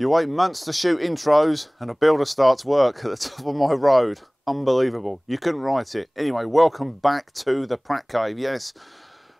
You wait months to shoot intros and a builder starts work at the top of my road. Unbelievable. You couldn't write it. Anyway, welcome back to the Pratt Cave. Yes,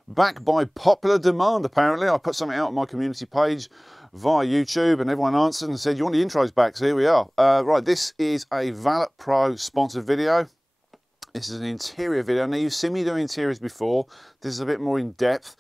back by popular demand apparently. I put something out on my community page via YouTube and everyone answered and said, you want the intros back? So here we are. Uh, right, this is a Valet Pro sponsored video. This is an interior video. Now you've seen me do interiors before. This is a bit more in depth.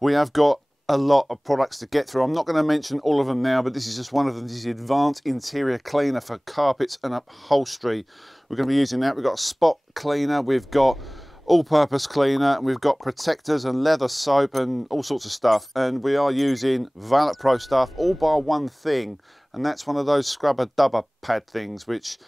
We have got a lot of products to get through. I'm not going to mention all of them now, but this is just one of them. This is the Advanced Interior Cleaner for carpets and upholstery. We're going to be using that. We've got a spot cleaner, we've got all-purpose cleaner, and we've got protectors and leather soap and all sorts of stuff. And we are using Valet Pro stuff, all by one thing, and that's one of those scrubber dubber pad things, which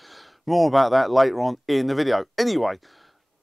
more about that later on in the video. Anyway,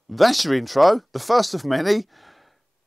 that's your intro, the first of many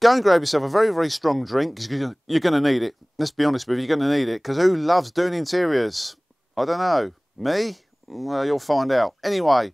go and grab yourself a very, very strong drink because you're going to need it. Let's be honest with you, you're going to need it because who loves doing interiors? I don't know. Me? Well, you'll find out. Anyway,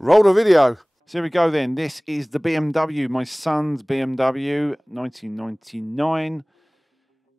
roll the video. So here we go then. This is the BMW, my son's BMW, 1999.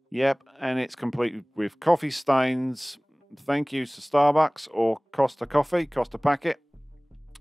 Yep, and it's complete with coffee stains. Thank you to Starbucks or Costa Coffee, Costa Packet.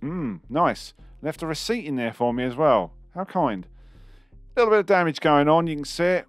Mmm, nice. Left a receipt in there for me as well. How kind. A little bit of damage going on, you can see it.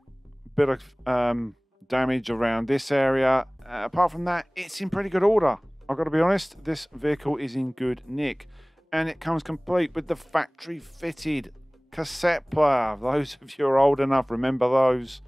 A bit of um, damage around this area. Uh, apart from that, it's in pretty good order. I've got to be honest, this vehicle is in good nick. And it comes complete with the factory fitted cassette player. Those of you are old enough, remember those.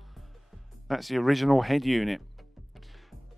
That's the original head unit.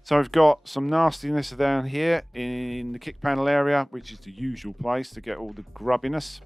So we've got some nastiness down here in the kick panel area, which is the usual place to get all the grubbiness.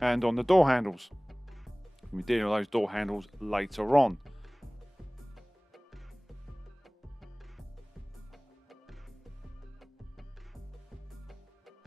And on the door handles. We'll be dealing with those door handles later on.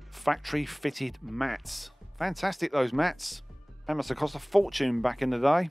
Factory fitted mats. Fantastic those mats. They must have cost a fortune back in the day.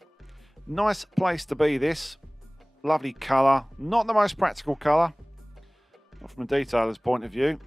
Nice place to be this. Lovely colour. Not the most practical colour. Not from a detailer's point of view.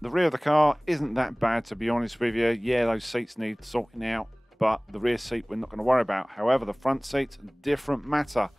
The rear of the car isn't that bad to be honest with you. Yeah, those seats need sorting out but the rear seat we're not going to worry about. However, the front seats, different matter.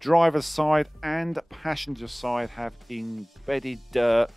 Driver's side and passenger side have embedded dirt,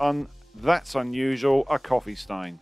and that's unusual, a coffee stain.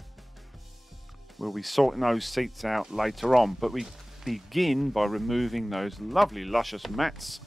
We'll be sorting those seats out later on, but we begin by removing those lovely luscious mats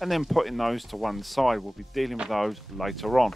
and then putting those to one side. We'll be dealing with those later on.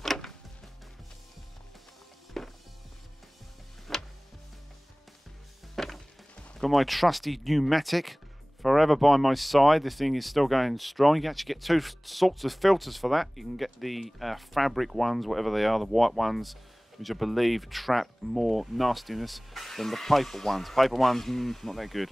Got my trusty Numatic forever by my side. This thing is still going strong. You actually get two sorts of filters for that. You can get the uh, fabric ones, whatever they are, the white ones, which I believe trap more nastiness than the paper ones. Paper ones, mm, not that good.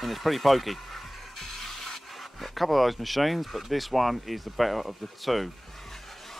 And it's pretty pokey. Got a couple of those machines, but this one is the better of the two.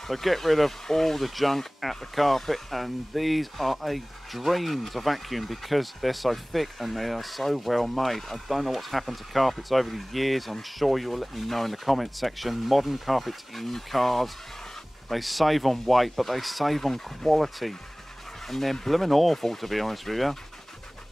So get rid of all the junk at the carpet and these are a dream to vacuum because they're so thick and they are so well made. I don't know what's happened to carpets over the years. I'm sure you'll let me know in the comment section. Modern carpets in cars, they save on weight but they save on quality and they're blooming awful to be honest with you.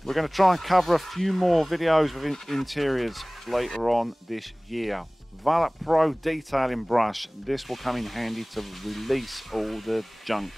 We're going to try and cover a few more videos with interiors later on this year. Valet Pro detailing brush. This will come in handy to release all the junk.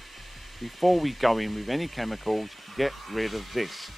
Before we go in with any chemicals, get rid of this.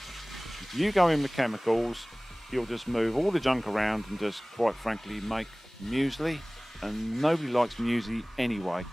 If you go in with chemicals, you'll just move all the junk around and just, quite frankly, make muesli. And nobody likes muesli anyway.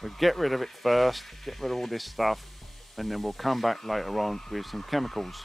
So get rid of it first, get rid of all this stuff, and then we'll come back later on with some chemicals.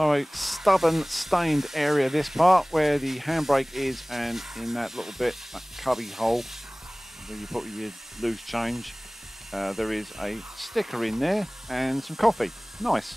A stubborn stained area this part where the handbrake is and in that little bit, that cubby hole where you put your loose change, uh, there is a sticker in there and some coffee. Nice.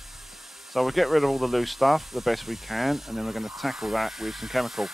So we'll get rid of all the loose stuff the best we can and then we're going to tackle that with some chemical.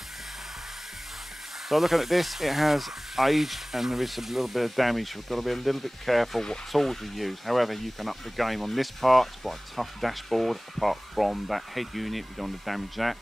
So looking at this, it has aged and there is a little bit of damage. We've got to be a little bit careful what tools we use. However, you can up the game on this part. It's quite a tough dashboard. Apart from that head unit, we don't want to damage that.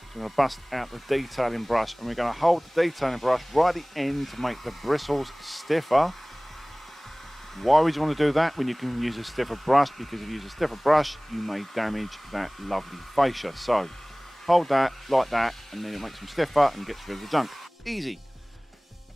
So we're going to bust out the detailing brush and we're going to hold the detailing brush right at the end to make the bristles stiffer. Why would you want to do that when you can use a stiffer brush? Because if you use a stiffer brush, you may damage that lovely fascia. So hold that like that, and then it makes them stiffer and gets rid of the junk. Easy.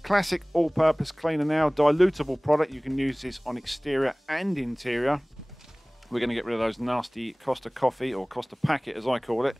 Classic all-purpose cleaner now, dilutable product. You can use this on exterior and interior. We're going to get rid of those nasty Costa Coffee or Costa Packet as I call it.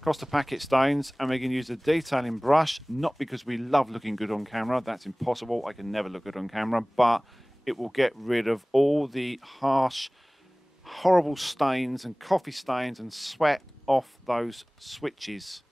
Costa Packet stains and we can use a detailing brush, not because we love looking good on camera, that's impossible, I can never look good on camera, but it will get rid of all the harsh, horrible stains and coffee stains and sweat off those switches.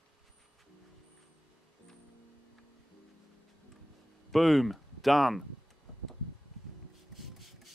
Boom, done.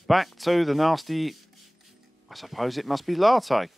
Back to the nasty, I suppose it must be latte.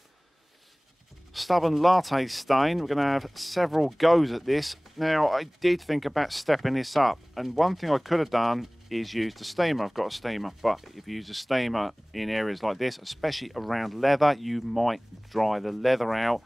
Stubborn latte stain. We're going to have several goes at this. Now, I did think about stepping this up, and one thing I could have done is use the steamer. I've got a steamer, but if you use a steamer in areas like this, especially around leather, you might dry the leather out.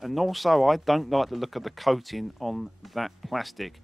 And also, I don't like the look of the coating on that plastic.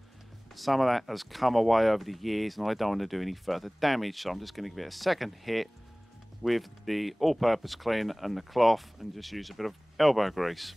Some of that has come away over the years and I don't want to do any further damage. So I'm just going to give it a second hit with the all-purpose clean and the cloth and just use a bit of elbow grease.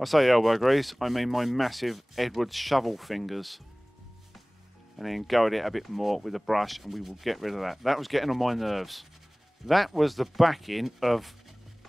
I say elbow grease, I mean my massive Edward shovel fingers. And then go at it a bit more with a brush and we will get rid of that. That was getting on my nerves. That was the backing of,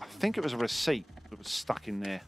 I think it was a receipt that was stuck in there.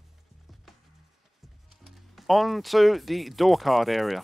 On to the door card area.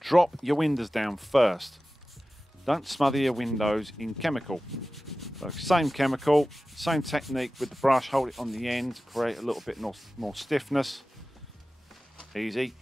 Drop your windows down first. Don't smother your windows in chemical. So same chemical, same technique with the brush, hold it on the end to create a little bit more, more stiffness. Easy.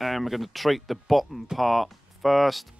And we're going to treat the bottom part first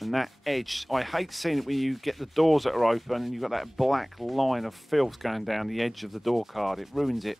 and that edge, I hate seeing it when you get the doors that are open and you've got that black line of filth going down the edge of the door card. It ruins it.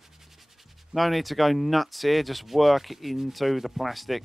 No need to go nuts here. Just work it into the plastic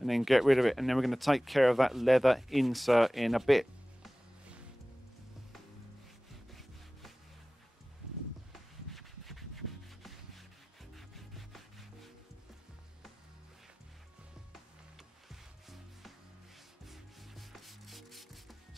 and then get rid of it. And then we're going to take care of that leather insert in a bit.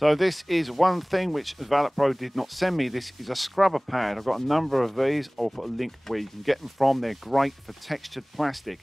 So this is one thing which Valet Pro did not send me. This is a scrubber pad. I've got a number of these. I'll put a link where you can get them from. They're great for textured plastic.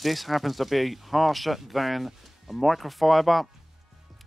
This happens to be harsher than a microfiber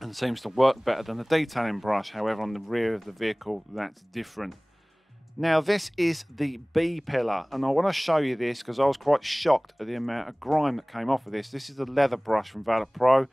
and seems to work better than the detailing brush. However, on the rear of the vehicle, that's different. Now, this is the B pillar, and I want to show you this because I was quite shocked at the amount of grime that came off of this. This is the leather brush from Valet Pro.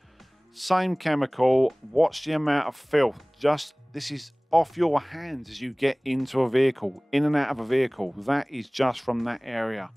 Same chemical. Watch the amount of filth. Just this is off your hands as you get into a vehicle, in and out of a vehicle. That is just from that area.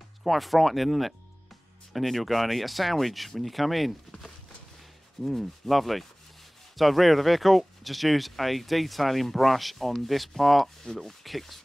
It's quite frightening, isn't it? And then you'll go and eat a sandwich when you come in. Mmm, lovely. So rear of the vehicle, just use a detailing brush on this part, the little kicks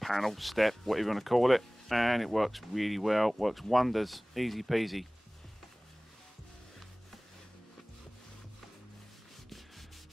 panel, step, whatever you want to call it. And it works really well, works wonders, easy peasy.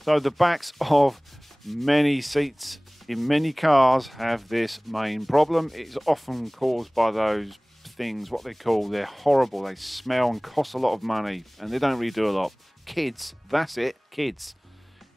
So the backs of many seats in many cars have this main problem. It's often caused by those things, what they call, they're horrible. They smell and cost a lot of money and they don't really do a lot. Kids, that's it, kids.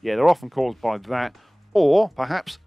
Yeah, they're often caused by that. Or perhaps,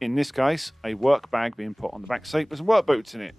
in this case, a work bag being put on the back seat with some work boots in it.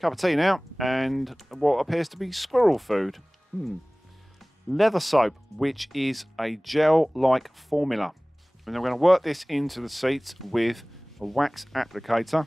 Cup of tea now and what appears to be squirrel food. Hmm leather soap, which is a gel-like formula. And I'm going to work this into the seats with a wax applicator.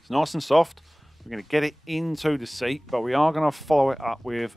It's nice and soft. We're going to get it into the seat, but we are going to follow it up with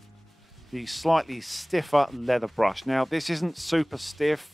the slightly stiffer leather brush. Now, this isn't super stiff.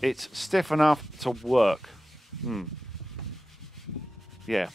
It's stiff enough to work. Hmm. Yeah,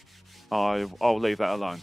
I, I'll leave that alone.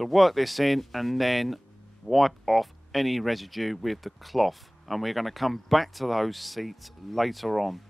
So work this in and then wipe off any residue with the cloth. And we're going to come back to those seats later on.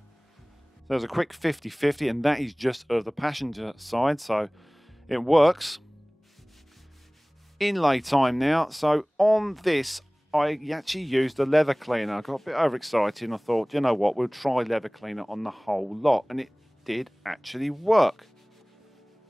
There's a quick 50-50 and that is just of the passenger side. So it works. Inlay time now. So on this, I actually used a leather cleaner. I got a bit overexcited and I thought, you know what, we'll try leather cleaner on the whole lot. And it did actually work.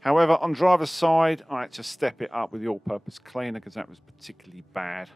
However, on driver's side, I had to step it up with the all-purpose cleaner because that was particularly bad.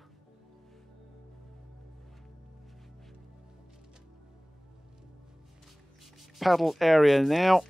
Paddle area now.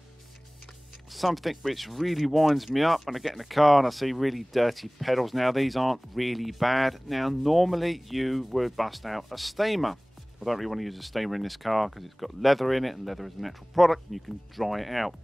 Something which really winds me up when I get in the car and I see really dirty pedals. Now, these aren't really bad. Now, normally you would bust out a steamer. I don't really want to use a steamer in this car because it's got leather in it and leather is a natural product and you can dry it out.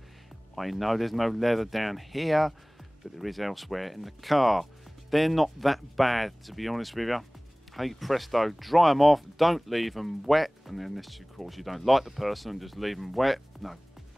I know there's no leather down here, but there is elsewhere in the car. They're not that bad, to be honest with you. Hey, presto, dry them off. Don't leave them wet. And then this, of course, you don't like the person and just leave them wet. No,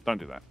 don't do that.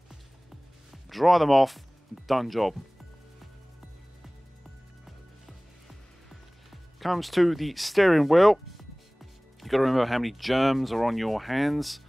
Dry them off. Done job. Comes to the steering wheel. You've got to remember how many germs are on your hands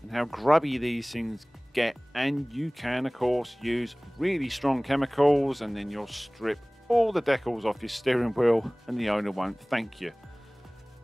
and how grubby these things get and you can of course use really strong chemicals and then you'll strip all the decals off your steering wheel and the owner won't thank you.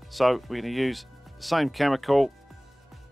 So we're going to use the same chemical,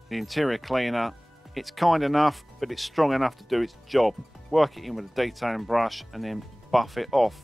the interior cleaner. It's kind enough, but it's strong enough to do its job. Work it in with a detailing brush and then buff it off.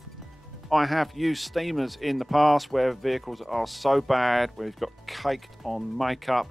I have used steamers in the past where vehicles are so bad, where you've got caked on makeup.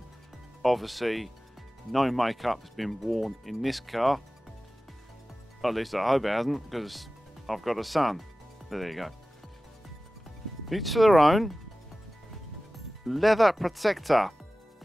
Obviously, no makeup has been worn in this car. At least I hope it hasn't, because I've got a son. There you go. Each to their own. Leather protector.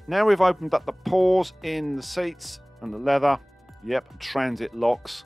Now we've opened up the pores in the seats and the leather. Yep, transit locks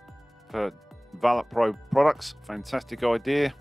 for Valet Pro products. Fantastic idea.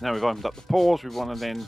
Now we've opened up the pores, we want to then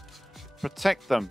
protect them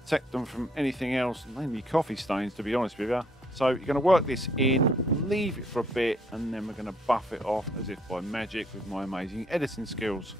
protect them from anything else, mainly coffee stains to be honest with you. So you're going to work this in, leave it for a bit, and then we're going to buff it off as if by magic with my amazing editing skills.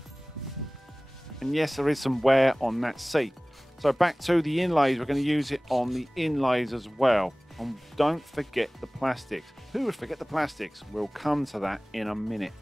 And yes, there is some wear on that seat. So back to the inlays, we're going to use it on the inlays as well. And don't forget the plastics. Who would forget the plastics? We'll come to that in a minute.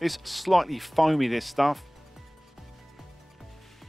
It's slightly foamy, this stuff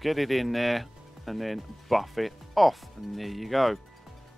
get it in there and then buff it off. And there you go.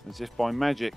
As if by magic.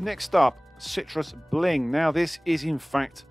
Next up citrus bling. Now this is in fact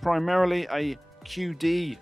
primarily a QD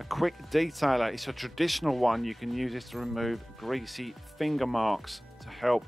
a quick detailer. It's a traditional one. You can use this to remove greasy finger marks to help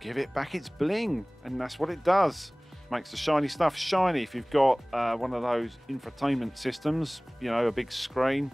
give it back its bling. And that's what it does makes the shiny stuff shiny. If you've got uh, one of those infotainment systems, you know, a big screen,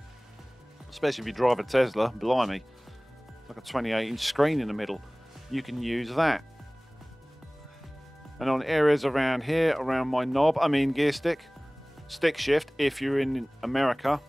especially if you drive a Tesla, blimey, like a 28 inch screen in the middle, you can use that. And on areas around here, around my knob, I mean gear stick, stick shift, if you're in America,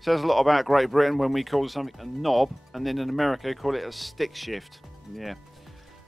says a lot about Great Britain when we call something a knob, and then in America, call it a stick shift. Yeah.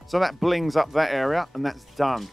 So that blings up that area and that's done.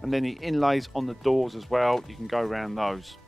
And then the inlays on the doors as well, you can go around those.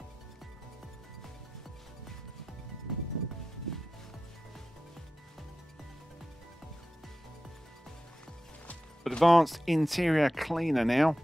Advanced interior cleaner now.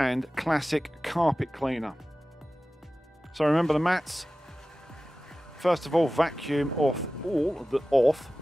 And classic carpet cleaner. So remember the mats. First of all, vacuum off all the off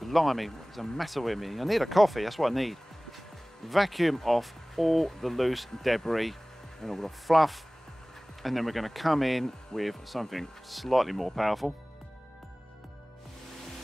Blimey, what's the matter with me? I need a coffee, that's what I need. Vacuum off all the loose debris and all the fluff. And then we're going to come in with something slightly more powerful.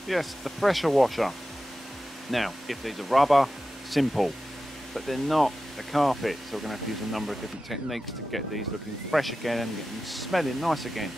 Yes, the pressure washer. Now, if these are rubber, simple. But they're not the carpet, so we're going to have to use a number of different techniques to get these looking fresh again and get them smelling nice again.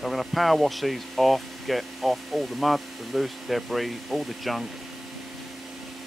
So going to power wash these off, get off all the mud, the loose debris, all the junk,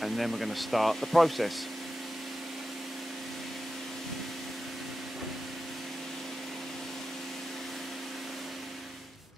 and then we're going to start the process.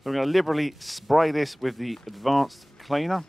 So I'm going to liberally spray this with the advanced cleaner,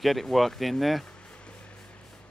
get it worked in there.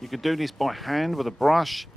You can do this by hand with a brush,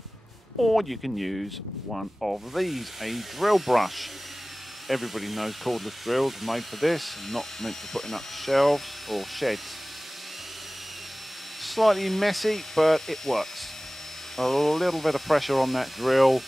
or you can use one of these, a drill brush everybody knows cordless drills are made for this, not meant for putting up shelves or sheds. Slightly messy, but it works. A little bit of pressure on that drill,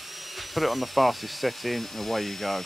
put it on the fastest setting, and away you go.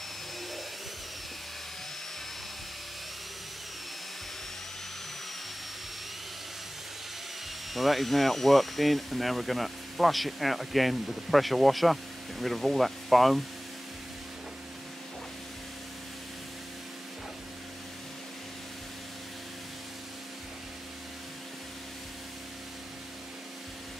So that is now worked in, and now we're going to flush it out again with the pressure washer, getting rid of all that foam.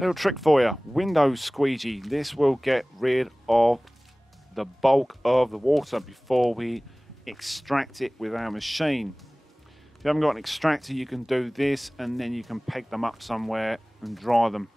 Little trick for you, window squeegee. This will get rid of the bulk of the water before we extract it with our machine. If you haven't got an extractor, you can do this and then you can peg them up somewhere and dry them.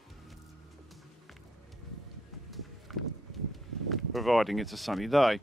Providing it's a sunny day.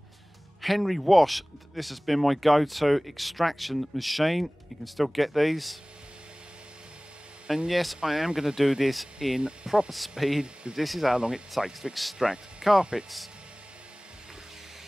Henry Wash, this has been my go-to extraction machine. You can still get these. And yes, I am going to do this in proper speed because this is how long it takes to extract carpets.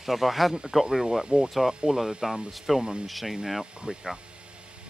So if I hadn't got rid of all that water, all I'd have done was fill my machine out quicker.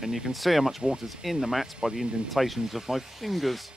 And you can see how much water's in the mats by the indentations of my fingers.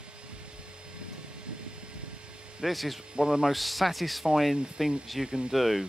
This is one of the most satisfying things you can do.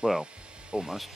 Well, almost.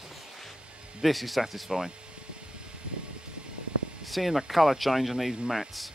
This is satisfying. Seeing the colour change on these mats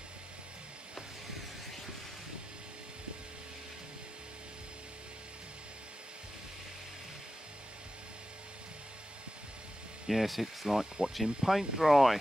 Yes, it's like watching paint dry.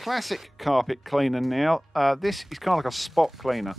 Classic carpet cleaner now. Uh, this is kind of like a spot cleaner.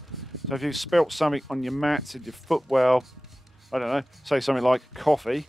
So if you've spilt something on your mats and your footwell, I don't know, say something like coffee,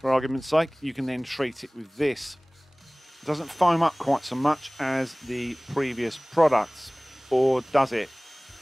for argument's sake, you can then treat it with this. It doesn't foam up quite so much as the previous products, or does it?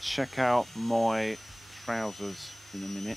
Check out my trousers in a minute.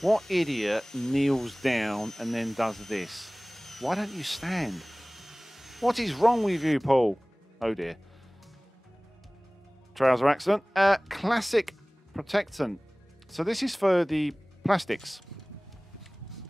What idiot kneels down and then does this? Why don't you stand? What is wrong with you, Paul? Oh dear. Trouser accident. Uh, classic protectant. So this is for the plastics,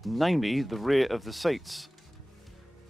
namely the rear of the seats.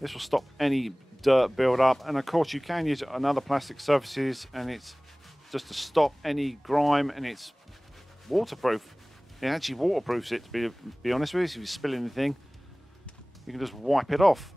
This will stop any dirt build up. And of course you can use it on other plastic surfaces and it's just to stop any grime and it's waterproof. It actually waterproofs it, to be, be honest with you. If you spill anything, you can just wipe it off.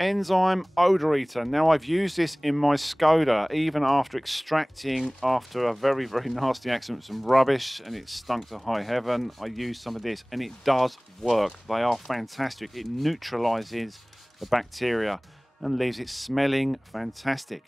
Enzyme odor eater. Now I've used this in my Skoda even after extracting after a very, very nasty accident some rubbish and it stunk to high heaven. I used some of this and it does work. They are fantastic. It neutralizes the bacteria and leaves it smelling fantastic.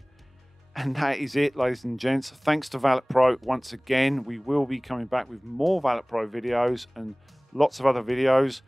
And that is it, ladies and gents. Thanks to Valet Pro once again. We will be coming back with more Valet Pro videos and lots of other videos.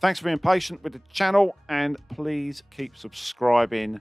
Thanks for being patient with the channel and please keep subscribing.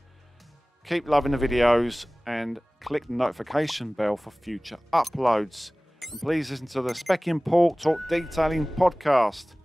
Keep loving the videos and click the notification bell for future uploads. And please listen to the Spec Import Talk Detailing podcast.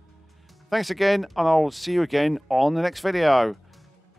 Thanks again and I'll see you again on the next video.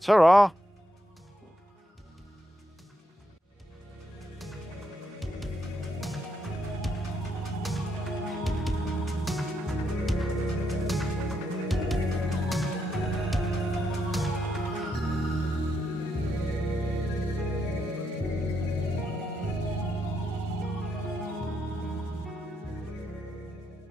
Ta-ra!